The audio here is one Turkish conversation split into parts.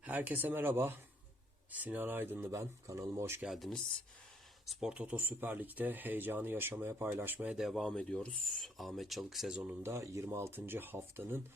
Herkese merhaba. Sinan Aydınlı ben. Kanalıma hoş geldiniz. Spor Toto Süper Lig'de heyecanı yaşamaya paylaşmaya devam ediyoruz. Ahmet Çalık sezonunda 26. haftanın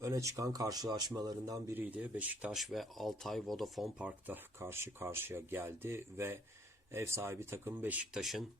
öne çıkan karşılaşmalarından biriydi. Beşiktaş ve Altay Vodafone Park'ta karşı karşıya geldi ve ev sahibi takım Beşiktaş'ın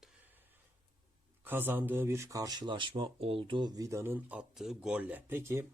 kazandığı bir karşılaşma oldu Vida'nın attığı golle. Peki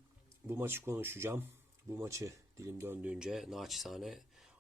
bu maçı konuşacağım. Bu maçı dilim döndüğünce naçizane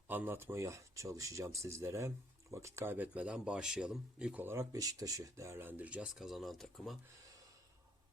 anlatmaya çalışacağım sizlere. Vakit kaybetmeden başlayalım. İlk olarak Beşiktaş'ı değerlendireceğiz kazanan takıma.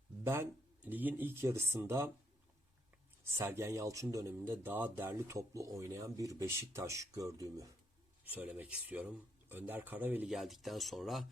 Ben ligin ilk yarısında Sergen Yalçın döneminde daha derli toplu oynayan bir Beşiktaş gördüğümü söylemek istiyorum. Önder Karaveli geldikten sonra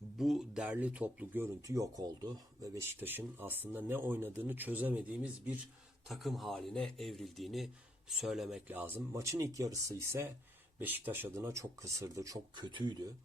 bu derli toplu görüntü yok oldu ve Beşiktaş'ın aslında ne oynadığını çözemediğimiz bir takım haline evrildiğini söylemek lazım. Maçın ilk yarısı ise Beşiktaş adına çok kısırdı, çok kötüydü.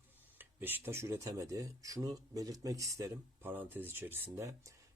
Beşiktaş üretemedi. Şunu belirtmek isterim parantez içerisinde.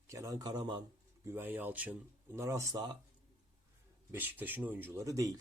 Kenan Karaman, Güven Yalçın bunlar asla Beşiktaş'ın oyuncuları değil.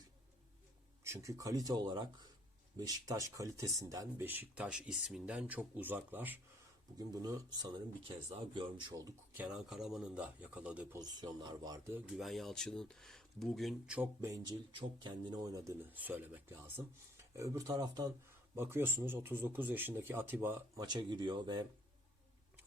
Çünkü kalite olarak Beşiktaş kalitesinden, Beşiktaş isminden çok uzaklar. Bugün bunu sanırım bir kez daha görmüş olduk. Kenan Karaman'ın da yakaladığı pozisyonlar vardı. Güven Yalçın'ın bugün çok bencil, çok kendine oynadığını söylemek lazım. E, öbür taraftan bakıyorsunuz 39 yaşındaki Atiba maça giriyor ve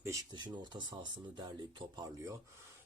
Beşiktaş'ın orta sahasını derleyip toparlıyor.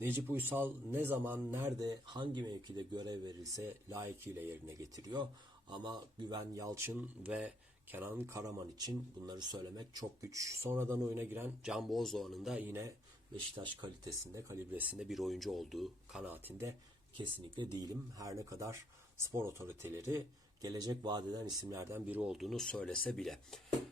Necip Uysal ne zaman, nerede, hangi mevkide görev verilse layıkıyla yerine getiriyor. Ama Güven Yalçın ve Kenan Karaman için bunları söylemek çok güç. Sonradan oyuna giren Can Bozdoğan'ın da yine Beşiktaş kalitesinde, kalibresinde bir oyuncu olduğu kanaatinde kesinlikle değilim. Her ne kadar spor otoriteleri gelecek vadeden isimlerden biri olduğunu söylese bile.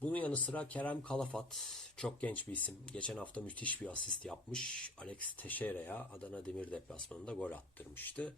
Bunun yanı sıra Kerem Kalafat çok genç bir isim. Geçen hafta müthiş bir asist yapmış. Alex Teixeira'ya Adana Demir deplasmanında gol attırmıştı.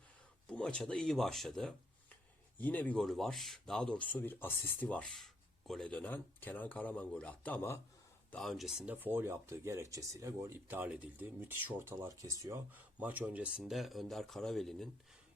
Bu maça da iyi başladı. Yine bir golü var. Daha doğrusu bir asisti var gole dönen. Kenan Karaman golü attı ama daha öncesinde foul yaptığı gerekçesiyle gol iptal edildi. Müthiş ortalar kesiyor. Maç öncesinde Önder Karaveli'nin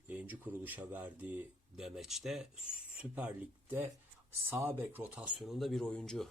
yayıncı kuruluşa verdiği demeçte Süper Lig'de sağ bek rotasyonunda bir oyuncu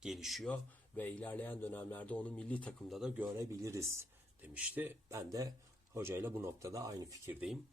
gelişiyor ve ilerleyen dönemlerde onu milli takımda da görebiliriz demişti. Ben de hocayla bu noktada aynı fikirdeyim.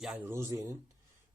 Yani Rozier'in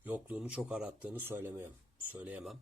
yokluğunu çok arattığını söylemeyem, söyleyemem.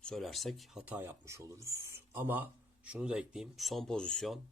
Söylersek hata yapmış oluruz. Ama şunu da ekleyeyim. Son pozisyon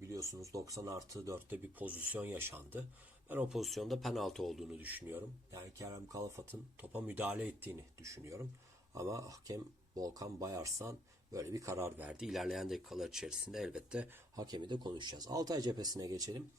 biliyorsunuz 90 artı 4'te bir pozisyon yaşandı. Ben o pozisyonda penaltı olduğunu düşünüyorum. Yani Kerem Kalafat'ın topa müdahale ettiğini düşünüyorum. Ama hakem Volkan Bayarslan böyle bir karar verdi. İlerleyen dakikalar içerisinde elbette hakemi de konuşacağız. Altay cephesine geçelim.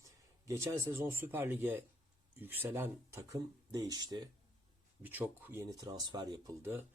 Geçen sezon Süper Lig'e yükselen takım değişti. Birçok yeni transfer yapıldı.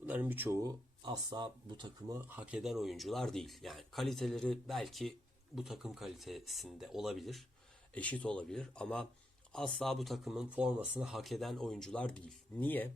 Bunların birçoğu asla bu takımı hak eden oyuncular değil. Yani kaliteleri belki bu takım kalitesinde olabilir, eşit olabilir ama asla bu takımın formasını hak eden oyuncular değil. Niye?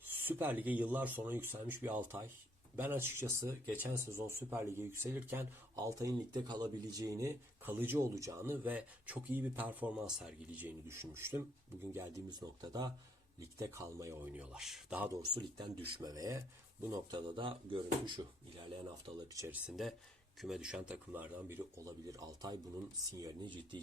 Süper Lig'e yıllar sonra yükselmiş bir Altay. Ben açıkçası geçen sezon Süper Lig'e yükselirken Altay'ın ligde kalabileceğini, kalıcı olacağını ve çok iyi bir performans sergileyeceğini düşünmüştüm. Bugün geldiğimiz noktada ligde kalmaya oynuyorlar. Daha doğrusu ligden düşmemeye. Bu noktada da görüntü şu. İlerleyen haftalar içerisinde küme düşen takımlardan biri olabilir Altay. Bunun sinyalini ciddi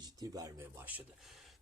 ciddi vermeye başladı.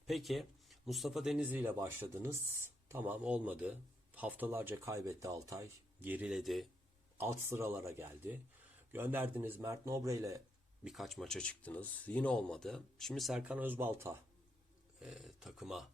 Peki Mustafa Denizli ile başladınız. Tamam olmadı. Haftalarca kaybetti Altay. Geriledi. Alt sıralara geldi. Gönderdiniz Mert Nobre ile birkaç maça çıktınız. Yine olmadı. Şimdi Serkan Özbalta e, takıma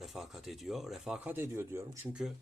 refakat ediyor. Refakat ediyor diyorum çünkü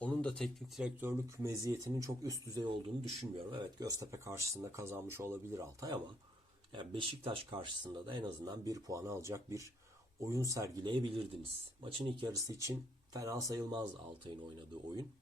onun da teknik direktörlük meziyetinin çok üst düzey olduğunu düşünmüyorum. Evet Göztepe karşısında kazanmış olabilir Altay ama yani Beşiktaş karşısında da en azından bir puan alacak bir oyun sergileyebilirdiniz. Maçın ilk yarısı için fena sayılmaz Altay'ın oynadığı oyun.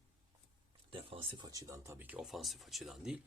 Defansif açıdan tabii ki ofansif açıdan değil.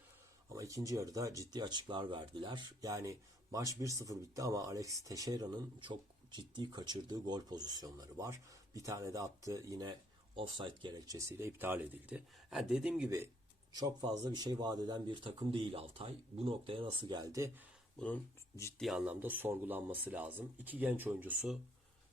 Ama ikinci yarıda ciddi açıklar verdiler. Yani maç 1-0 bitti ama Alex Teixeira'nın çok ciddi kaçırdığı gol pozisyonları var. Bir tane de attı yine offside gerekçesiyle iptal edildi. Yani dediğim gibi çok fazla bir şey vaat eden bir takım değil Altay. Bu noktaya nasıl geldi? Bunun ciddi anlamda sorgulanması lazım. İki genç oyuncusu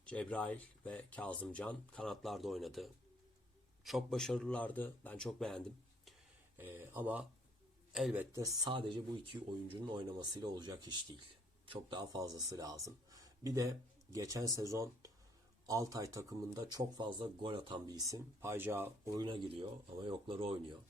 Cebrail ve Kazımcan kanatlarda oynadı. Çok başarılılardı. Ben çok beğendim. Ee, ama elbette sadece bu iki oyuncunun oynamasıyla olacak iş değil. Çok daha fazlası lazım. Bir de geçen sezon Altay takımında çok fazla gol atan bir isim. Payca oyuna giriyor ama yokları oynuyor.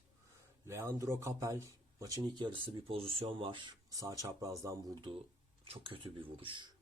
Leandro Capel maçın ilk yarısı bir pozisyon var. Sağ çaprazdan vurdu. Çok kötü bir vuruş.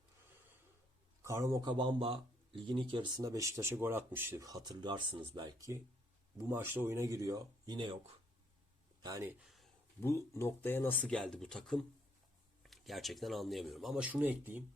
Karamoka Bamba ligin ilk yarısında Beşiktaş'a gol atmıştı. Hatırlarsınız belki. Bu maçta oyuna giriyor. Yine yok. Yani bu noktaya nasıl geldi bu takım? Gerçekten anlayamıyorum. Ama şunu ekleyeyim.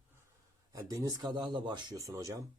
Yani Deniz Kadah'la başlıyorsun hocam.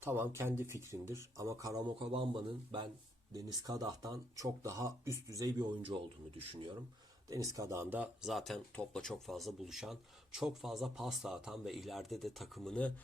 Tamam kendi fikrindir. Ama Karamoka Bamba'nın ben Deniz Kadah'tan çok daha üst düzey bir oyuncu olduğunu düşünüyorum. Deniz Kadah'ın da zaten topla çok fazla buluşan, çok fazla pas dağıtan ve ileride de takımını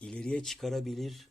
ileriye çıkarabilir,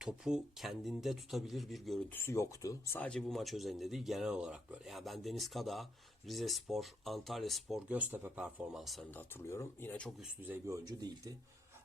topu kendinde tutabilir bir görüntüsü yoktu. Sadece bu maç özelinde değil genel olarak böyle. Yani ben Deniz Kada, Rize Spor, Antalya Spor, Göztepe performanslarında hatırlıyorum. Yine çok üst düzey bir oyuncu değildi.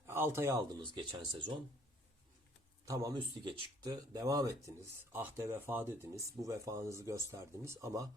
Altay'ı aldınız geçen sezon. Tamam üst lige çıktı. Devam ettiniz. Ahde vefa dediniz. Bu vefanızı gösterdiniz ama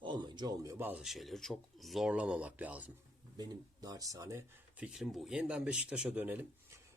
olmayınca olmuyor. Bazı şeyleri çok zorlamamak lazım. Benim naçizane fikrim bu. Yeniden Beşiktaş'a dönelim.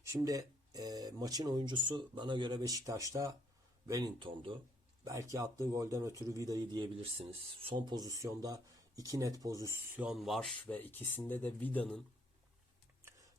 Şimdi e, maçın oyuncusu bana göre Beşiktaş'ta Wellington'du. Belki attığı golden ötürü Vida'yı diyebilirsiniz. Son pozisyonda iki net pozisyon var ve ikisinde de Vida'nın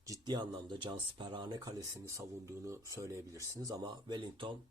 ciddi anlamda cansiperhane kalesini savunduğunu söyleyebilirsiniz ama Wellington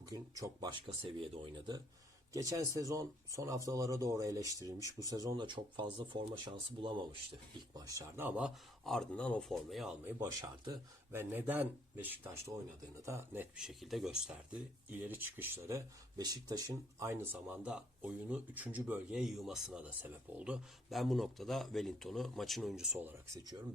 bugün çok başka seviyede oynadı. Geçen sezon son haftalara doğru eleştirilmiş. Bu sezon da çok fazla forma şansı bulamamıştı ilk maçlarda ama ardından o formayı almayı başardı. Ve neden Beşiktaş'ta oynadığını da net bir şekilde gösterdi. İleri çıkışları Beşiktaş'ın aynı zamanda oyunu 3. bölgeye yığmasına da sebep oldu. Ben bu noktada Wellington'u maçın oyuncusu olarak seçiyorum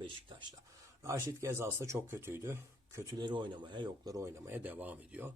Beşiktaş'ta. Raşit Gezas da çok kötüydü. Kötüleri oynamaya, yokları oynamaya devam ediyor.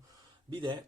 Bir de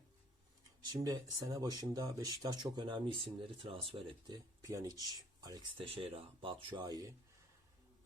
Şimdi sene başında Beşiktaş çok önemli isimleri transfer etti. Pjanic, Alex Teixeira, Batshuayi.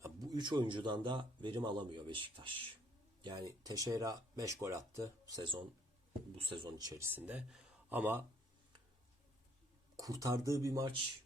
Bu üç oyuncudan da verim alamıyor Beşiktaş. Yani Teixeira 5 gol attı sezon bu sezon içerisinde. Ama kurtardığı bir maç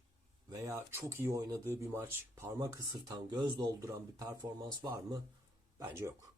veya çok iyi oynadığı bir maç, parmak ısırtan, göz dolduran bir performans var mı? Bence yok.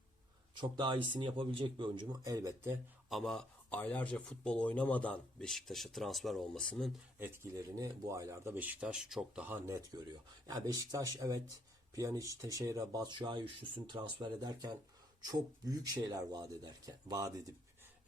Çok daha iyisini yapabilecek bir oyuncu mu? Elbette. Ama aylarca futbol oynamadan Beşiktaş'a transfer olmasının etkilerini bu aylarda Beşiktaş çok daha net görüyor. Yani Beşiktaş evet Pjanic, Teixeira, Batshuayi üçlüsünü transfer ederken çok büyük şeyler vaat ederken vaat edip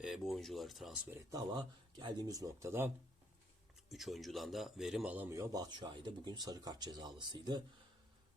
e, bu oyuncuları transfer etti ama geldiğimiz noktada 3 oyuncudan da verim alamıyor. Batshuayi de bugün sarı kart cezalısıydı.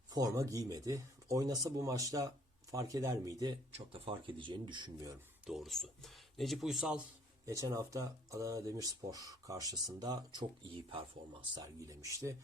Forma giymedi. Oynasa bu maçta fark eder miydi? Çok da fark edeceğini düşünmüyorum doğrusu. Necip Uysal geçen hafta Adana Demirspor karşısında çok iyi performans sergilemişti.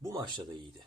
Bu maçta da iyiydi.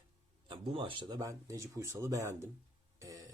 Yani bu maçta da ben Necip Uysal'ı beğendim. Ee,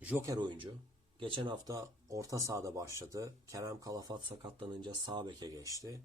Joker oyuncu. Geçen hafta orta sahada başladı. Kerem Kalafat sakatlanınca sağ beke geçti.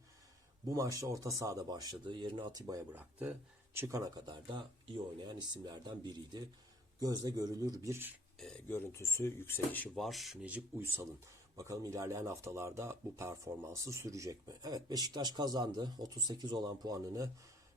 Bu maçta orta sahada başladı. Yerini Atiba'ya bıraktı. Çıkana kadar da iyi oynayan isimlerden biriydi. Gözle görülür bir e, görüntüsü, yükselişi var Necip Uysal'ın. Bakalım ilerleyen haftalarda bu performansı sürecek mi? Evet Beşiktaş kazandı. 38 olan puanını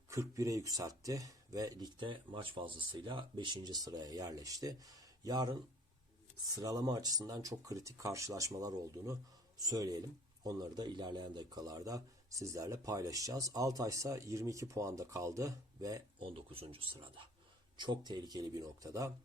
41'e yükseltti ve ligde maç fazlasıyla 5. sıraya yerleşti. Yarın sıralama açısından çok kritik karşılaşmalar olduğunu söyleyelim. Onları da ilerleyen dakikalarda sizlerle paylaşacağız. Altay ise 22 puanda kaldı ve 19. sırada. Çok tehlikeli bir noktada.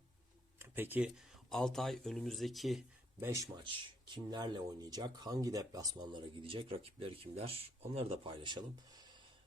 Peki Altay önümüzdeki 5 maç kimlerle oynayacak? Hangi deplasmanlara gidecek? Rakipleri kimler? Onları da paylaşalım.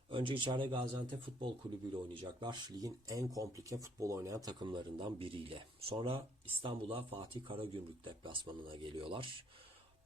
Önce içeride Gaziantep Futbol Kulübü ile oynayacaklar. Ligin en komplike futbol oynayan takımlarından biriyle. Sonra İstanbul'a Fatih Karagümrük deplasmanına geliyorlar.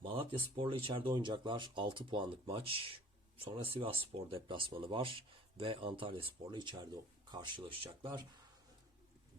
Malatya Spor'la içeride oynayacaklar. 6 puanlık maç. Sonra Sivas Spor deplasmanı var. Ve Antalya Spor'la içeride karşılaşacaklar.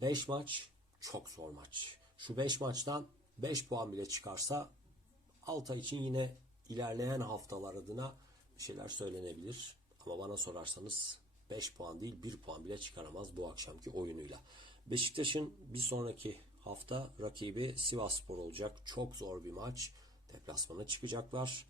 5 maç çok zor maç. Şu 5 maçtan 5 puan bile çıkarsa Altay için yine ilerleyen haftalar adına bir şeyler söylenebilir. Ama bana sorarsanız 5 puan değil 1 puan bile çıkaramaz bu akşamki oyunuyla. Beşiktaş'ın bir sonraki hafta rakibi Sivasspor olacak. Çok zor bir maç. Deplasmana çıkacaklar.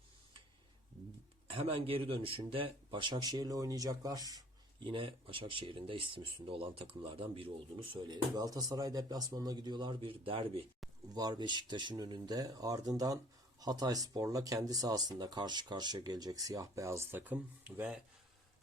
Hemen geri dönüşünde Başakşehir'le oynayacaklar. Yine Başakşehir'in de istim üstünde olan takımlardan biri olduğunu söyleyelim. Galatasaray deplasmanına gidiyorlar. Bir derbi var Beşiktaş'ın önünde. Ardından Hatay Spor'la kendi sahasında karşı karşıya gelecek siyah beyaz takım ve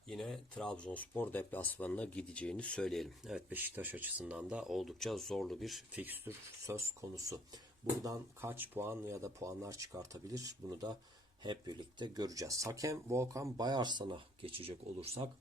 yine Trabzonspor deplasmanına gideceğini söyleyelim. Evet Beşiktaş açısından da oldukça zorlu bir fikstür söz konusu. Buradan kaç puan ya da puanlar çıkartabilir bunu da hep birlikte göreceğiz. Hakem Volkan Bayarslan'a geçecek olursak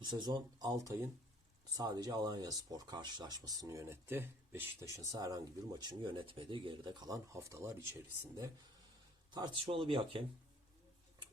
bu sezon Altay'ın sadece Alanya Spor karşılaşmasını yönetti. Beşiktaş'ın ise herhangi bir maçını yönetmedi geride kalan haftalar içerisinde. Tartışmalı bir hakem.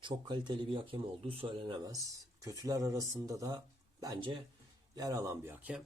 Çok kaliteli bir hakem olduğu söylenemez. Kötüler arasında da bence yer alan bir hakem.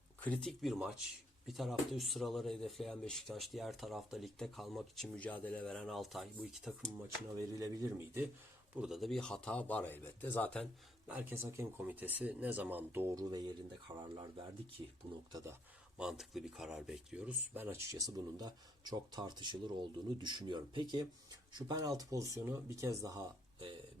Kritik bir maç. Bir tarafta üst sıraları hedefleyen Beşiktaş, diğer tarafta ligde kalmak için mücadele veren Altay. Bu iki takım maçına verilebilir miydi? Burada da bir hata var elbette. Zaten Merkez Hakem Komitesi ne zaman doğru ve yerinde kararlar verdi ki bu noktada mantıklı bir karar bekliyoruz. Ben açıkçası bunun da çok tartışılır olduğunu düşünüyorum. Peki şu penaltı pozisyonu bir kez daha e,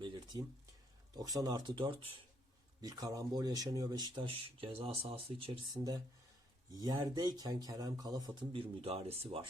belirteyim. 90 artı 4 bir karambol yaşanıyor Beşiktaş ceza sahası içerisinde. Yerdeyken Kerem Kalafat'ın bir müdahalesi var.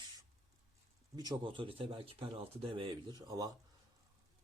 Birçok otorite belki penaltı demeyebilir ama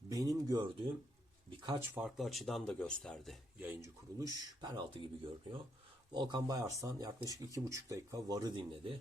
benim gördüğüm birkaç farklı açıdan da gösterdi yayıncı kuruluş. Penaltı gibi görünüyor. Volkan Bayarslan yaklaşık iki buçuk dakika varı dinledi.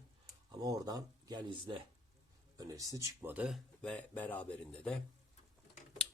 Ama oradan gel izle önerisi çıkmadı ve beraberinde de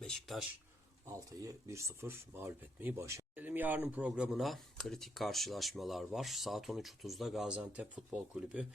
Beşiktaş Altay'ı 1-0 mağlup etmeyi başardı. Gelelim yarının programına kritik karşılaşmalar var. Saat 13.30'da Gaziantep Futbol Kulübü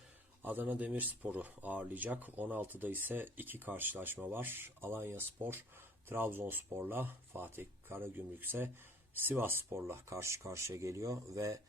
Adana Demirspor'u ağırlayacak. 16'da ise iki karşılaşma var. Alanya Spor Trabzonspor'la Fatih Karagümrük ise Sivas Spor'la karşı karşıya geliyor ve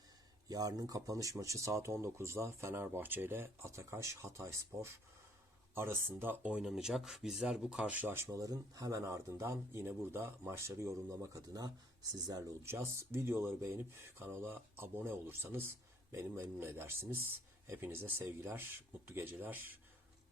yarının kapanış maçı saat 19'da Fenerbahçe ile Atakaş Hatay Spor arasında oynanacak. Bizler bu karşılaşmaların hemen ardından yine burada maçları yorumlamak adına sizlerle olacağız. Videoları beğenip kanala abone olursanız beni memnun edersiniz. Hepinize sevgiler, mutlu geceler,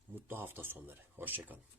mutlu hafta sonları. Hoşçakalın.